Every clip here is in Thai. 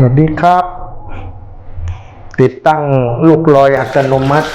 สวัสดีครับ ติดตั้งลูกลอยอัตโนมัติ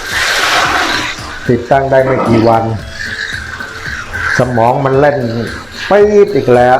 ติดตั้งได้ไม่กี่วัน สมองมันเล่นไปอีกแล้ว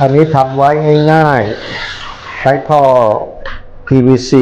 อันนี้ทำไว้ง่ายๆ ใช้ท่อ PVC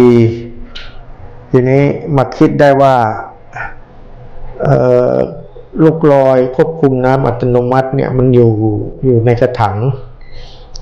ทีนี้มาคิดได้ว่าลูกลอยควบคุมน้ำอัตโนมัติเนี่ยมันอยู่อยู่ในกระถัง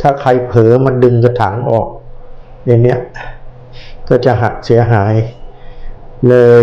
ถ้าใครเผลอมันดึงกระถังออกอย่างเนี้ยก็จะหักเสียหาย เลย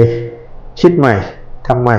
คิดใหม่ทำใหม่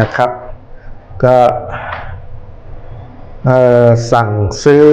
นะครับ ก็สั่งซื้อ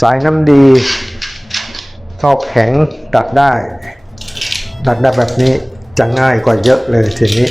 สายน้ำดีท่อแข็งดัดได้ดัดได้แบบนี้จะง่ายกว่าเยอะเลยทีนี้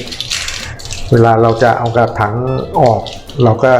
เวลาเราจะเอากระถังออก เราก็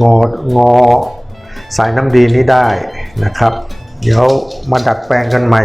งองอสายน้ำดีนี้ได้นะครับ เดี๋ยวมาดัดแปลงกันใหม่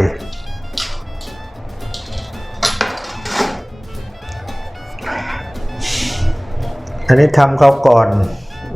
อันนี้ทำเขาก่อน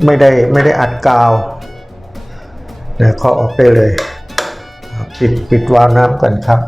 ไม่ได้ไม่ได้อัดกาวเดี๋ยวเขาออกได้เลย ปิดปิดวาล์วน้ำก่อนครับ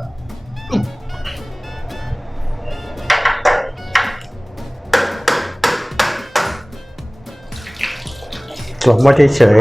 สวมไว้เฉย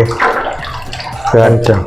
ๆเพื่อนจัง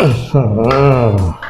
อื้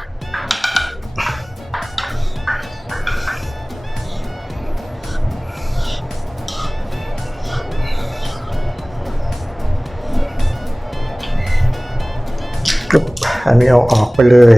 อันนี้เอาออกไปเลย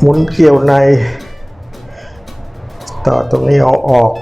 หมุนเกี่ยวใน ต่อตรงนี้เอาออก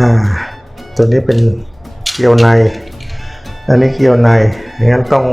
อ่า ตัวนี้เป็นเกลียวใน อันนี้เกลียวในงั้นต้อง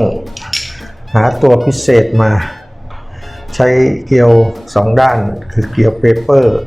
หาตัวพิเศษมา ใช้เกลียวสองด้านคือเกลียวเปเปอร์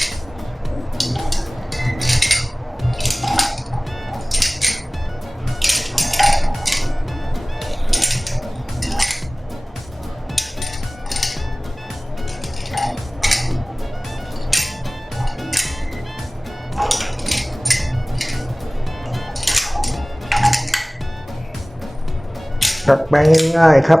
ตัดแป้งง่ายๆครับ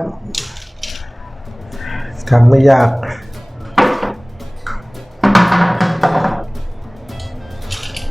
ทำไม่ยาก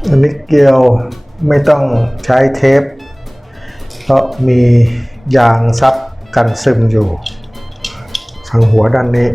อันนี้เกลียวไม่ต้องใช้เทป เพราะมียางซับกันซึมอยู่ทางหัวด้านนี้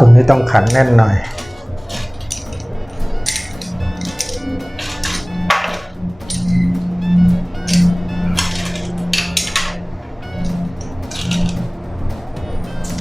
ตรงนี้ต้องขันแน่นหน่อย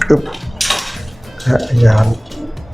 อึ๊บอย่า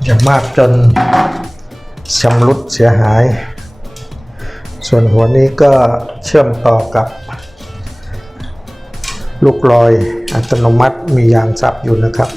อย่ามากจนชำรุดเสียหาย ส่วนหัวนี้ก็เชื่อมต่อกับ ลูกลอยอัตโนมัติมียางซับอยู่นะครับ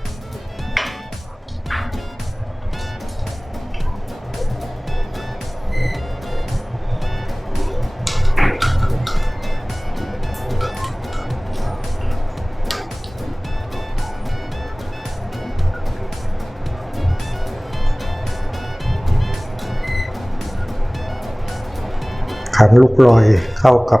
ขันลูกลอยเข้ากับ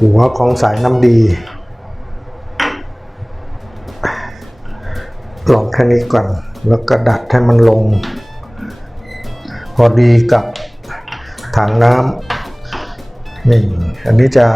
หัวของสายน้ำดี ลองแค่นี้ก่อน แล้วก็ดัดให้มันลง พอดีกับถังน้ำนี่อันนี้จะ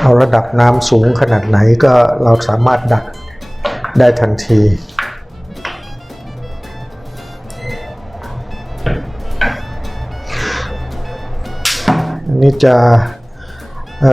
เอาระดับน้ำสูงขนาดไหนก็เราสามารถดัดได้ทันที นนี้จะ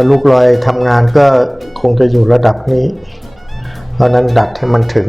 ลูกลอยทำงานก็คงจะอยู่ระดับนี้ เพราะนั้นดัดให้มันถึง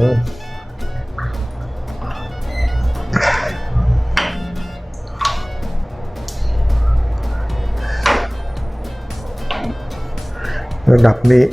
ระดับนี้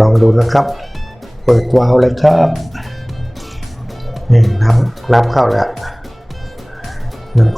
ลองดูนะครับ เปิดวาล์วเลยครับนี่น้ำน้ำเข้าแล้ว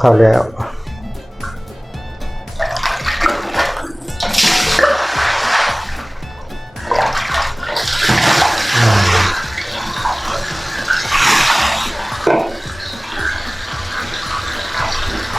เข้าแล้ว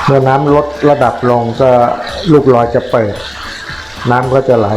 เมื่อน้ำลดระดับลงก็ลูกลอยจะเปิด น้ำก็จะไหล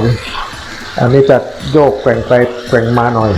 อันนี้จะโยกแกว่งไปแกว่งมาหน่อย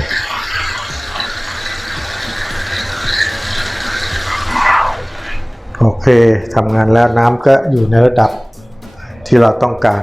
โอเคทำงานแล้วน้ำก็อยู่ในระดับที่เราต้องการ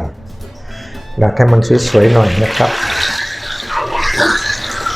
อยากให้มันสวยๆหน่อยนะครับ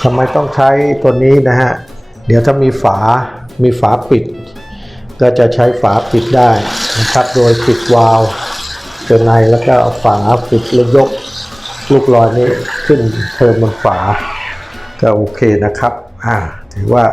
ทำไมต้องใช้ตัวนี้นะฮะ เดี๋ยวถ้ามีฝา มีฝาปิด ก็จะใช้ฝาปิดได้นะครับ โดยปิดวาล์วจนในแล้วก็เอาฝาปิดแล้วยกลูกลอยนี้ขึ้นเทินบนฝา ก็โอเคนะครับ อ่า ถือว่า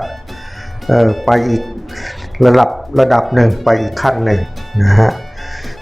เออไปอีก ระดับระดับหนึ่งไปอีกขั้นหนึ่งนะฮะ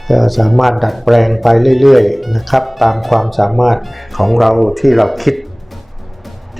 ก็สามารถดัดแปลงไปเรื่อยๆนะครับ ตามความสามารถของเราที่เราคิด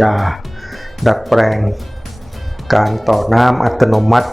จะดัดแปลงการต่อน้ำอัตโนมัติ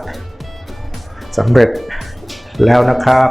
สำเร็จแล้วนะครับ